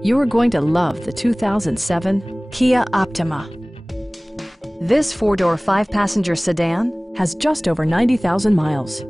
You're going to love the 2007 Kia Optima. This four-door, five-passenger sedan has just over 90,000 miles.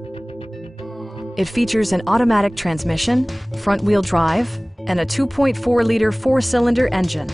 It features an automatic transmission, front-wheel drive, and a 2.4-liter four-cylinder engine.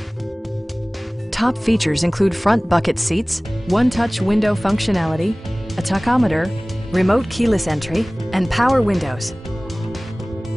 Top features include front bucket seats, one-touch window functionality, a tachometer, remote keyless entry, and power windows.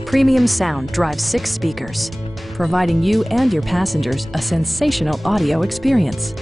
Premium sound drives six speakers, providing you and your passengers a sensational audio experience.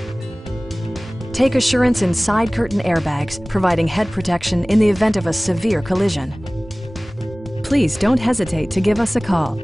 Take assurance in side curtain airbags, providing head protection in the event of a severe collision. Please don't hesitate to give us a call.